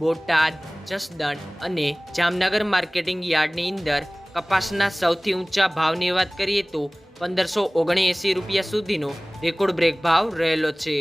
બોટાદ, જસદણ અને જામનગર માર્કેટિંગ યાર્ડની અંદર કપાસના સૌથી ઊંચા ભાવની વાત કરીએ તો પંદરસો ઓગણએંસી રૂપિયા સુધીનો રેકોર્ડ બ્રેક ભાવ રહેલો છે.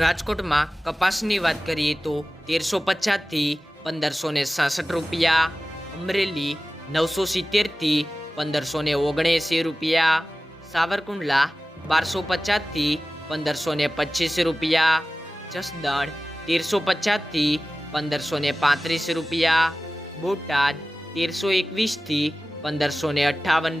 રાજકોટમાં કપાસની વાત કરીએ તો તેરસો પચાસથી પંદરસો ને સાસઠ રૂપિયા, અમરેલી નવસો સિત્તેરથી પંદરસો ને ઓગણએંસી રૂપિયા, સાવરકુંડલા બારસો પચાસથી પંદરસો ને પચીસ રૂપિયા, જસદણ તેરસો પચાસથી પંદરસો ને પાંત્રીસ રૂપિયા. બોટાદ તેરસો એકવીસથી પંદરસો ને અઠ્ઠાવન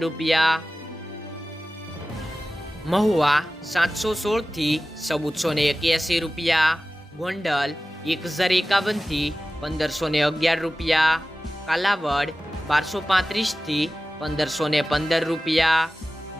રૂપિયા. મહુવા સાતસો સોળથી ચૌદસો ને એક્યાસી રૂપિયા. ગોંડલ એક હજાર એકાવનથી પંદરસો ને અગિયાર રૂપિયા. કાલાવડ બારસો પાંત્રીસથી પંદરસો ને પંદર રૂપિયા.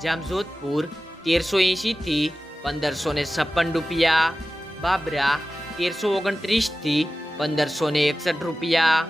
જામજોધપુર તેરસો એંશીથી પંદરસો ને છપ્પન રૂપિયા. બાબરા તેરસો ઓગણત્રીસથી પંદરસો ને એકસઠ રૂપિયા.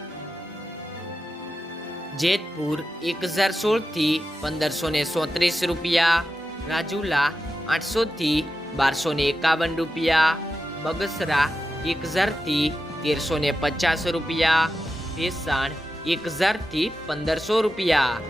જેતપુર એક હજાર સોળથી પંદરસો ને સોત્રીસ રૂપિયા. રાજુલા આઠસોથી બારસો ને એકાવન રૂપિયા. બગસરા એક હજારથી તેરસો ને પચાસ રૂપિયા. ભેસાણ એક હજારથી પંદરસો રૂપિયા.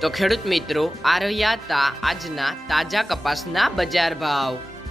તો ખેડૂત મિત્રો, આ રહ્યા હતા આજના તાજા કપાસના બજાર ભાવ.